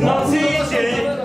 Nocy idzie!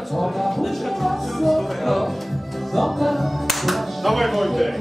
Dawaj Wojtek.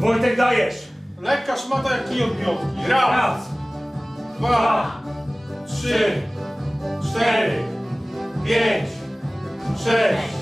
Wojtek dajesz! Lekka szmata jak kij od miotki. Raz, Raz, dwa, dwa, trzy, cztery, pięć, sześć,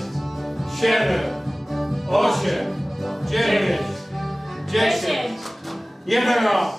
siedem, osiem, dziewięć, dziesięć, jeden raz,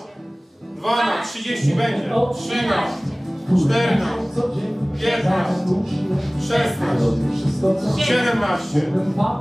dwa na trzydzieści będzie, trzynaście, czternaście, piętnaście, szesnaście, siedemnaście,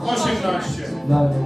osiemnaście,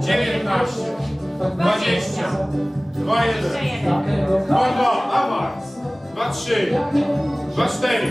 dziewiętnaście, dwadzieścia, dwa jeden, dwa dwa, dawaj, dwa trzy, dwa cztery,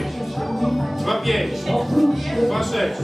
dwa pięć, dwa sześć,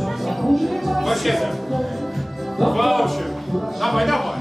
dwa siedem, dwa osiem, dawaj, dawaj,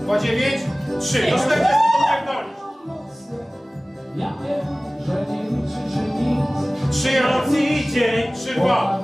dwa dziewięć, trzy, do czterdziestu dopierdolisz. Ja wiem, że nie liczy się nic. Trzy razy dzień, trzy dwa,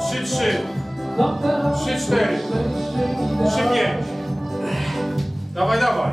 trzy trzy, no trzy cztery, trzy pięć. Dawaj, dawaj.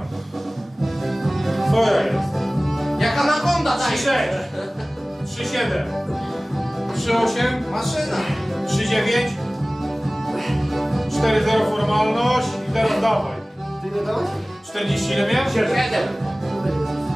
Twoja jest. Jaka nakonda daj! 3, 6, 3, 7, 3, 8, maszyna, 3, 9, 4, 0 formalność i teraz dawaj. Ty ile dałeś? 40 ile miałem? 7.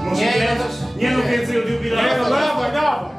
Może Nie, nie, no to- nie no więcej od Nie, jubilera. no dawaj, dawaj.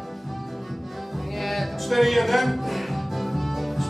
Nie. 4 1,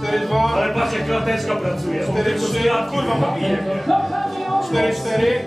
4 2, Ale patrz jak klateczka pracuje. 4 3, kurwa mnie od 4 4,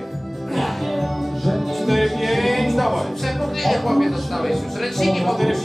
Ja wiem, że nie 4 5, dawaj. Przepuklinie chłopie dostałeś już. Ręczniki 4 podpuszczał.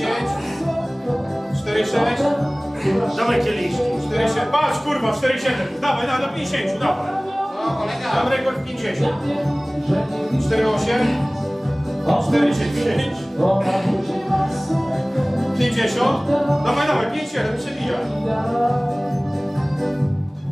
5, 4 6, Dawaj kieliszki. 4 7, patrz kurwa, 4 7, dawaj, dawaj, do 50, dawaj. No kolega. Dam rekord 50, Ja wiem, że nie liczy 4 8, 4 9, Ona używa słodko, 50, dawaj, dawaj, 5 7, przebijaj.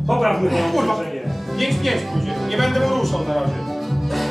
Poprawmy to Kurwa. obrażenie. 5 5 pójdzie, nie będę mu ruszał na razie.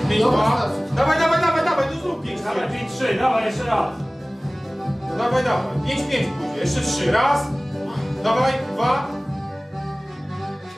5 Dobra, 2, starczy. dawaj, dawaj, dawaj, dawaj, to zrób 5 Dawaj 5-3, dawaj jeszcze raz. Dawaj, dawaj. 5, 5 pójdzie. Jeszcze 3. Raz. Dawaj, dwa.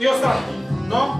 I ostatni. No.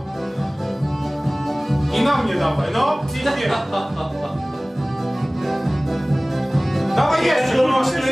I na mnie dawaj, no. 5, 5.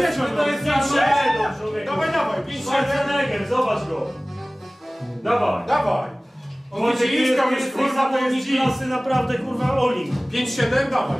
jest- 60. To jest 5, 6. Armageddon, człowieku. Dawaj, dawaj. 5, 7. Schwarzenegger, zobacz go. Dawaj. Dawaj. On Wojtek, ty jest już, kurwa kurwa, to jest zawodnik dziś. klasy naprawdę kurwa Olimp. 5, 7, dawaj.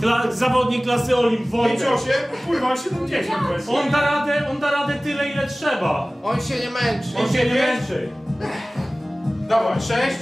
Kla zawodnik klasy Olimp, 5, Wojtek. 8. Kurwa, 70 weź. On da radę, on da radę tyle ile trzeba. On się nie męczy. On się nie dziewięć. męczy. Dawaj, 6.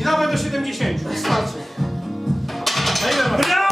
I dawaj do 70. Wystarczy. Na ile masz? Brawo!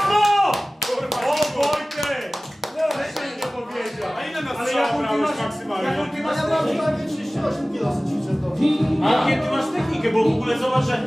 A jakie ty masz technikę, bo w ogóle zobacz, że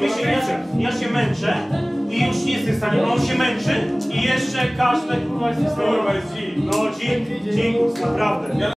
my się, ja, się, ja się męczę i już nie jestem w stanie, on się męczy i jeszcze kaszle kurwa jest w stanie. No dzik, dzikus, naprawdę.